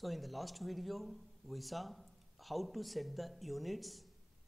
So in the last video we saw how to set the units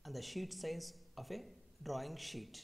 and the sheet size of a drawing sheet.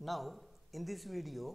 Now in this video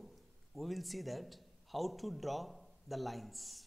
we will see that how to draw the lines.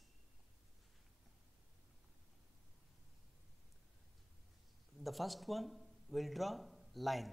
The first one will draw line.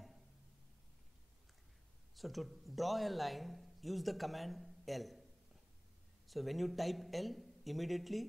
So to draw a line use the command L. So when you type L immediately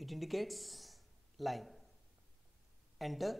it indicates line. Enter.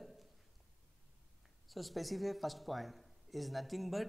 So specify first point is nothing but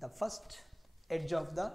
the first edge of the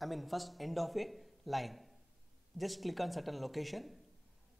I mean first end of a line. Just click on certain location.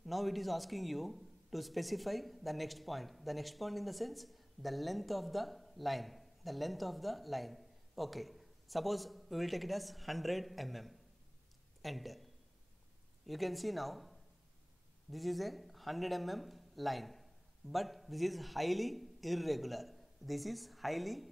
Now it is asking you to specify the next point. The next point in the sense the length of the line. The length of the line. Okay. Suppose we will take it as 100 mm. Enter. You can see now this is a 100 mm line but this is highly irregular. This is highly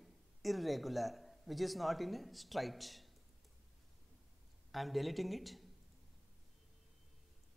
irregular which is not in a straight. I am deleting it.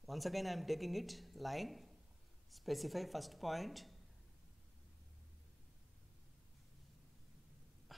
Once again I am taking it line specify first point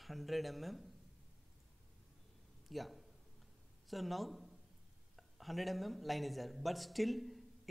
100 mm yeah so now 100 mm line is there but still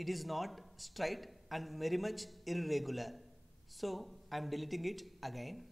it is not straight and very much irregular. So I am deleting it again.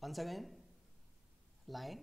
Once again line.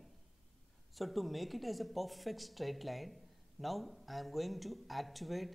So to make it as a perfect straight line now I am going to activate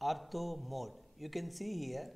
ortho mode. You can see here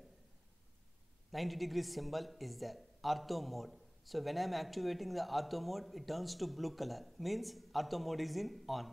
90 degree symbol is there. Ortho mode so when I am activating the ortho mode it turns to blue color. Means ortho mode is in on.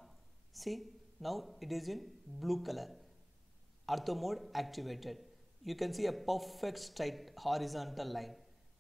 See now it is in blue color. Ortho mode activated. You can see a perfect straight horizontal line.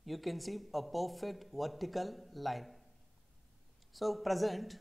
You can see a perfect vertical line. So present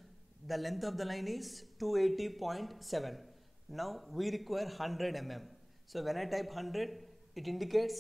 the length of the line is 280.7 now we require 100 mm so when I type 100 it indicates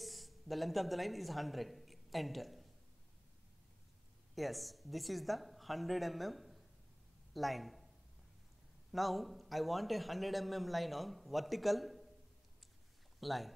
the length of the line is 100 enter yes this is the 100 mm line. Now I want a 100 mm line on vertical line.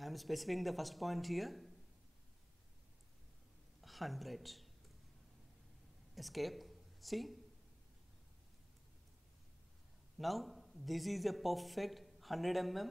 I am specifying the first point here. 100 escape. See? Now this is a perfect 100 mm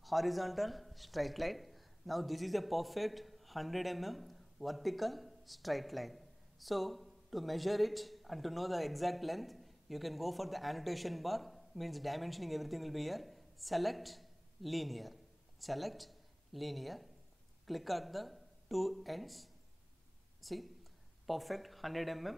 horizontal straight line. Now this is a perfect 100 mm vertical straight line. So to measure it and to know the exact length you can go for the annotation bar means dimensioning everything will be here. Select linear. Select linear. Click at the two ends. See? Perfect. 100 mm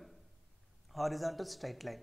horizontal straight line.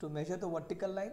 To measure the vertical line.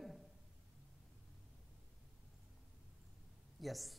Yes.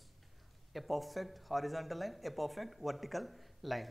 A perfect horizontal line a perfect vertical line.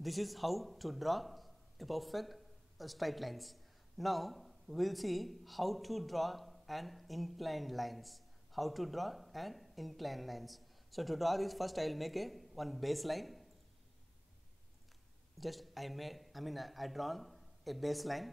This is how to draw a perfect uh, straight lines. Now we'll see how to draw an inclined lines. How to draw an inclined lines. So to draw this first i will make a one baseline. Just i made i mean i, I drawn a baseline.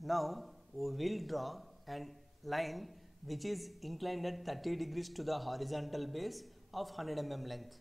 Now we will draw an line which is inclined at 30 degrees to the horizontal base of 100 mm length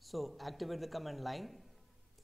so activate the command line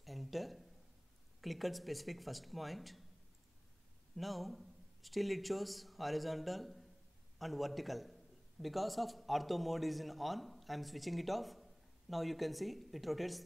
enter click at specific first point. Now still it shows horizontal and vertical. Because of ortho mode is in on I am switching it off. Now you can see it rotates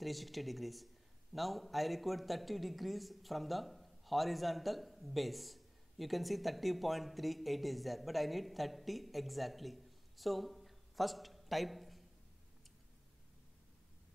360 degrees. Now I require 30 degrees from the horizontal base. You can see 30.38 is there but I need 30 exactly. So first type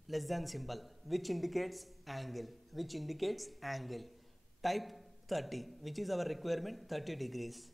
less than symbol which indicates angle which indicates angle. Type 30 which is our requirement 30 degrees.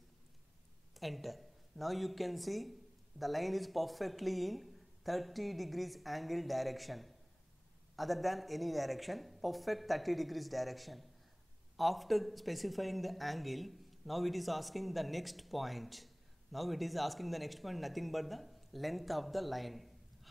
Enter. Now you can see the line is perfectly in 30 degrees angle direction. Other than any direction perfect 30 degrees direction. After specifying the angle now it is asking the next point. Now it is asking the next point nothing but the length of the line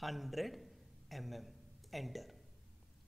100 mm enter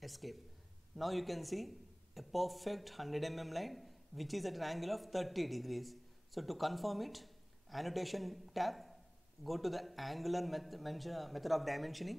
escape now you can see a perfect 100 mm line which is at an angle of 30 degrees. So to confirm it, annotation tab, go to the angular method, method of dimensioning.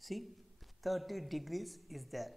See 30 degrees is there.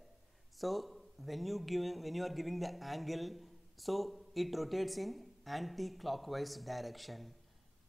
So when you giving when you are giving the angle, so it rotates in anti-clockwise direction.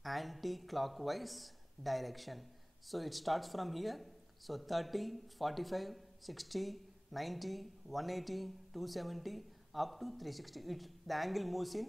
Anti-clockwise direction. So it starts from here. So 30, 45, 60, 90, 180, 270 up to 360. It, the angle moves in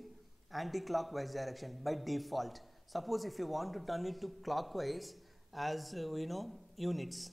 anti-clockwise direction by default. Suppose if you want to turn it to clockwise as uh, we know units.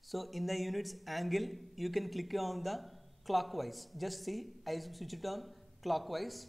So in the units angle you can click on the clockwise. Just see I switch it on clockwise.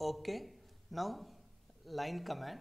Okay. Now line command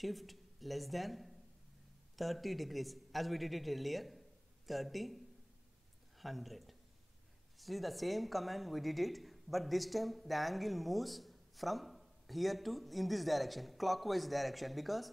shift less than 30 degrees. As we did it earlier 30 100 see the same command we did it but this time the angle moves from here to in this direction clockwise direction because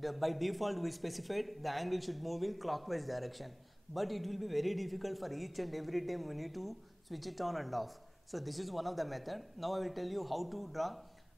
the, by default we specified the angle should move in clockwise direction. But it will be very difficult for each and every time we need to switch it on and off. So this is one of the method. Now i will tell you how to draw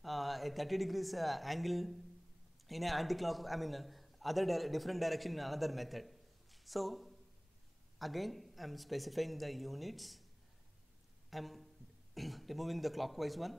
uh, a 30 degrees uh, angle in an anti-clock i mean other di different direction in another method. So again I am specifying the units, I am removing the clockwise one.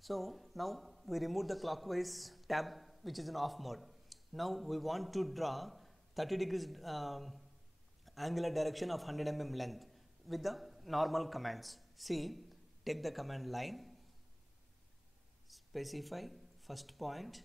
So now we remove the clockwise tab which is in off mode. Now we want to draw 30 degrees um, angular direction of 100 mm length with the normal commands. See, take the command line, specify first point.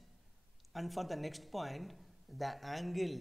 And for the next point the angle.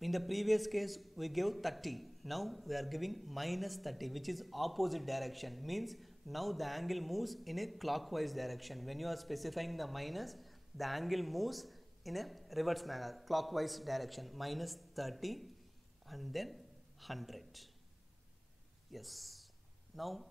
In the previous case we gave 30 now we are giving minus 30 which is opposite direction. Means now the angle moves in a clockwise direction. When you are specifying the minus the angle moves in a reverse manner clockwise direction. Minus 30 and then 100 yes. Now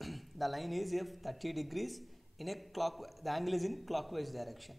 the line is if 30 degrees in a clock the angle is in clockwise direction.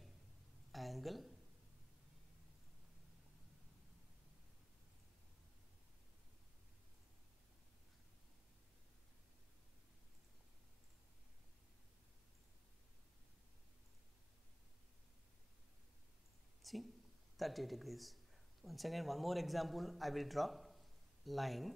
Angle. See? 30 degrees. Once again one more example I will draw line.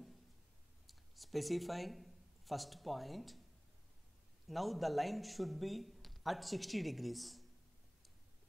Specify first point now the line should be at 60 degrees.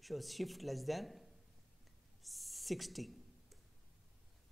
So shift less than 60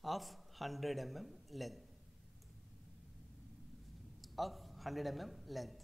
of 100 mm length. Of 100 mm length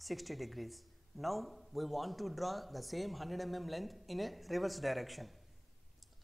60 degrees. Now we want to draw the same 100 mm length in a reverse direction.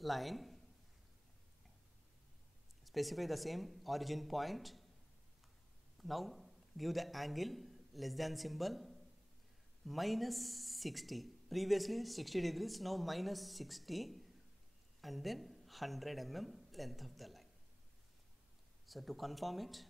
Line, specify the same origin point. Now give the angle less than symbol minus 60. Previously 60 degrees, now minus 60 and then 100 mm length of the line. So to confirm it,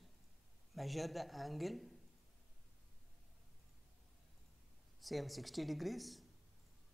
measure the angle same 60 degrees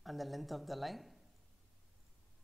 and the length of the line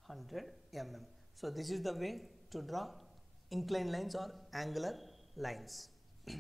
100 mm. So this is the way to draw inclined lines or angular lines.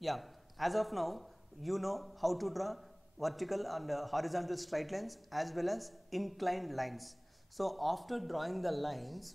yeah, as of now you know how to draw vertical and uh, horizontal straight lines as well as inclined lines. So after drawing the lines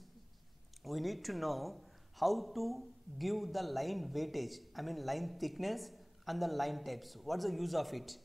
we need to know how to give the line weightage I mean line thickness and the line types. What's the use of it?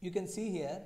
You can see here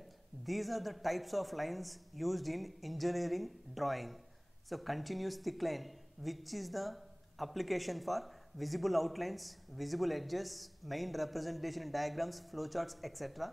these are the types of lines used in engineering drawing. So continuous thick line which is the application for visible outlines, visible edges, main representation diagrams, flowcharts etc.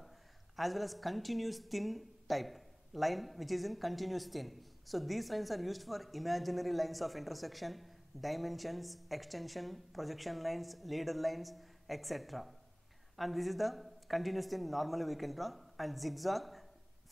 as well as continuous thin type line which is in continuous thin. So these lines are used for imaginary lines of intersection, dimensions, extension, projection lines, leader lines etc. And this is the continuous thin normally we can draw and zigzag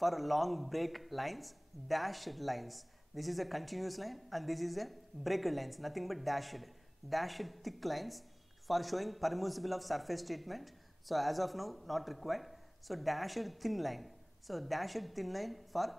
for long break lines dashed lines. This is a continuous line and this is a breaked lines nothing but dashed. Dashed thick lines for showing permissible of surface treatment. So as of now not required. So dashed thin line. So dashed thin line for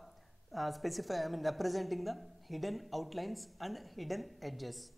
uh, specify i mean representing the hidden outlines and hidden edges.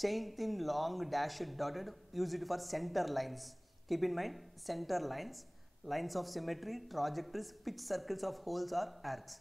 Chain thin long dashed dotted use it for center lines keep in mind center lines lines of symmetry trajectories pitch circles of holes or arcs.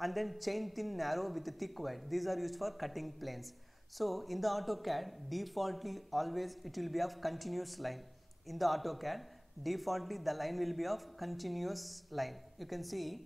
And then chain thin narrow with thick wide. These are used for cutting planes. So in the AutoCAD defaultly always it will be of continuous line. In the AutoCAD defaultly the line will be of continuous line. You can see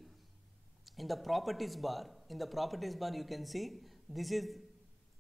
in the properties bar in the properties bar you can see this is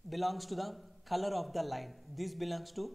belongs to the color of the line. This belongs to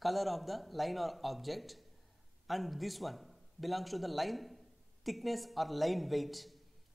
color of the line or object and this one belongs to the line thickness or line weight.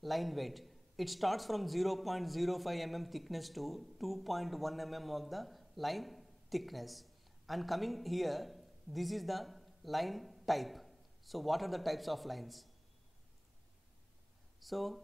Line weight. It starts from 0.05 mm thickness to 2.1 mm of the line thickness. And coming here this is the line type. So what are the types of lines? So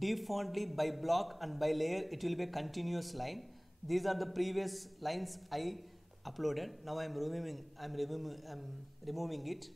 defaultly by block and by layer it will be a continuous line. These are the previous lines i uploaded. Now i am removing i am removing i'm removing it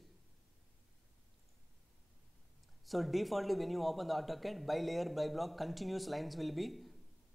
so defaultly when you open the AutoCAD by layer by block continuous lines will be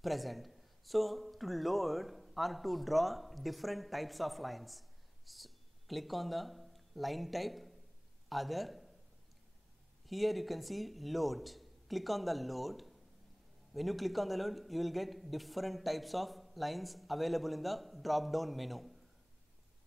present. So to load or to draw different types of lines, so click on the line type, other. Here you can see load. Click on the load. When you click on the load, you will get different types of lines available in the drop down menu.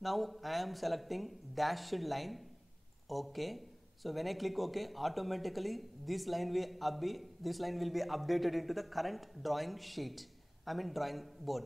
Now I am selecting dashed line. Okay so when I click OK, automatically this line will be this line will be updated into the current drawing sheet. I mean drawing board.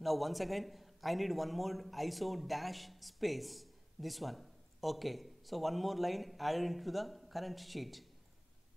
Now once again, I need one more ISO dash space. This one. Okay. So one more line added into the current sheet.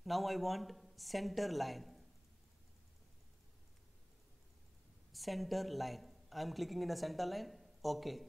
Now I want center line. Center line. I am clicking in the center line. Okay.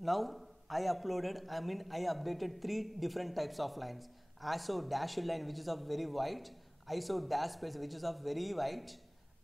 Now I uploaded, I mean I updated three different types of lines. ISO dashed line which is of very white, ISO dash space which is of very white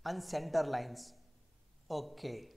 and center lines. Okay.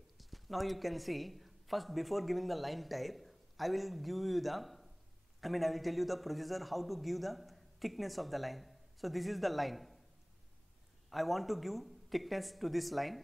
Now you can see first before giving the line type, I will give you the, I mean I will tell you the procedure how to give the thickness of the line. So this is the line. I want to give thickness to this line.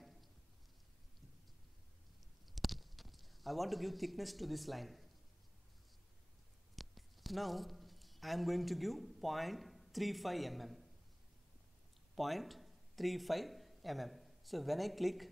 I want to give thickness to this line. Now I am going to give 0.35 mm. 0.35 mm. So when I click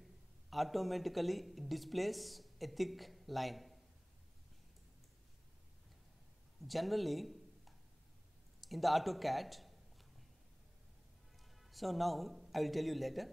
automatically it displays a thick line. Generally in the AutoCAD so now I will tell you later.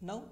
Now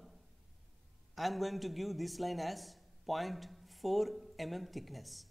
I am going to give this line as 0.4 mm thickness.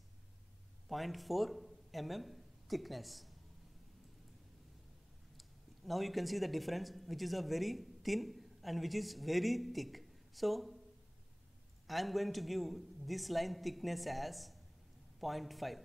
0.4 mm thickness. Now you can see the difference which is a very thin and which is very thick. So I am going to give this line thickness as 0.5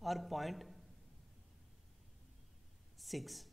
or 0.6.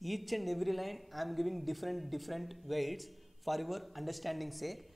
Each and every line I am giving different different weights for your understanding sake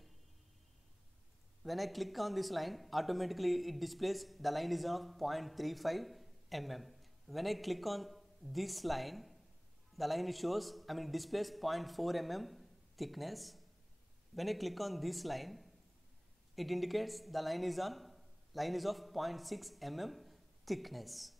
when I click on this line automatically it displays the line is of 0.35 mm. When I click on this line the line shows I mean displays 0.4 mm thickness. When I click on this line it indicates the line is on line is of 0.6 mm thickness.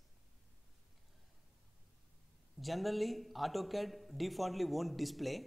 Generally AutoCAD defaultly won't display.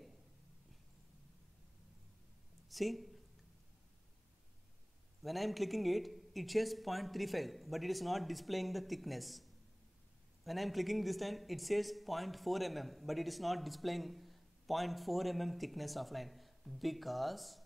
See when I am clicking it, it says 0.35 but it is not displaying the thickness. When I am clicking this line, it says 0.4 mm but it is not displaying 0.4 mm thickness of line because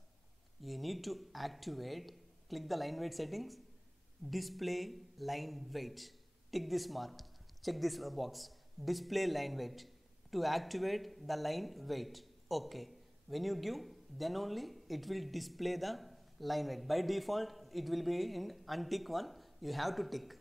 you need to activate, click the line weight settings, display line weight. Tick this mark, check this box, display line weight to activate the line weight. Okay. When you give, then only it will display the line weight by default it will be in untick one. You have to tick.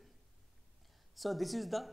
So this is the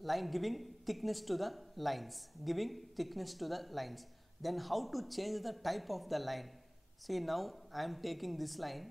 line giving thickness to the lines. Giving thickness to the lines. Then how to change the type of the line? See now I am taking this line.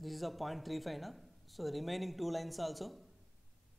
This is a 0.35 now so remaining two lines also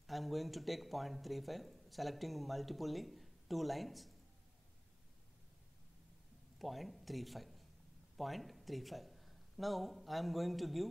I am going to take 0.35 selecting multiply two lines. 0.35 0.35 now I am going to give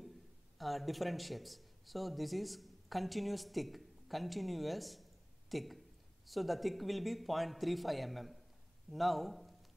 uh, different shapes. So this is continuous thick continuous thick. So the thick will be 0.35 mm now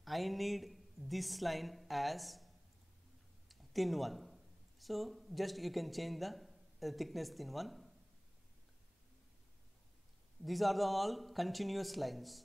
I need this line as thin one. So just you can change the uh, thickness thin one. These are the all continuous lines.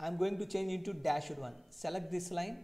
I am going to change into dashed one. Select this line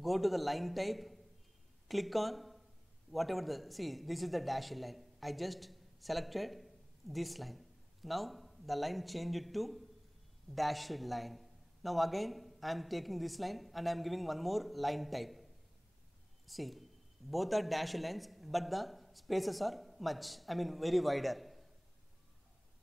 go to the line type click on whatever the see this is the dashed line. I just selected this line. Now the line changed to dashed line. Now again I am taking this line and I am giving one more line type. See both are dashed lines but the spaces are much I mean very wider.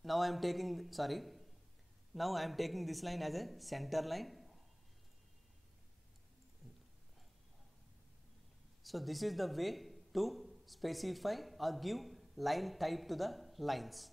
Now I am taking sorry. Now I am taking this line as a center line So this is the way to specify or give line type to the lines.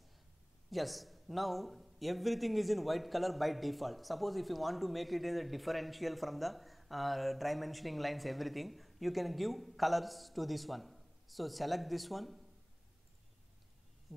Yes, now everything is in white color by default. Suppose if you want to make it as a differential from the uh, dimensioning lines everything, you can give colors to this one. So select this one,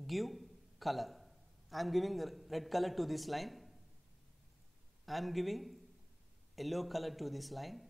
give color. I am giving red color to this line. I am giving yellow color to this line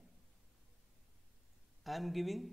I am giving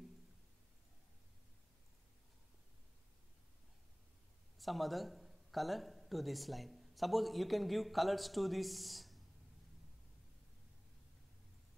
some other color to this line. Suppose you can give colors to these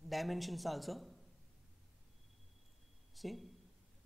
dimensions also. See,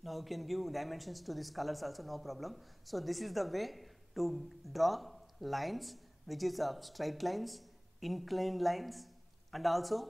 now you can give dimensions to these colors also, no problem. So this is the way to draw lines which is of straight lines, inclined lines and also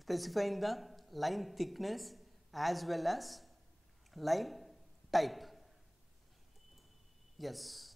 specifying the line thickness as well as line type. Yes.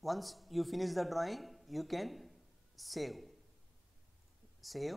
Once you finish the drawing, you can save. Save.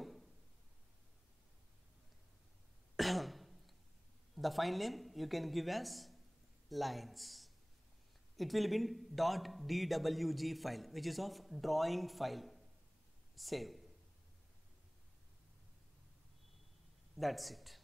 the file name you can give as lines. It will be in .dwg file which is of drawing file. Save. That's it.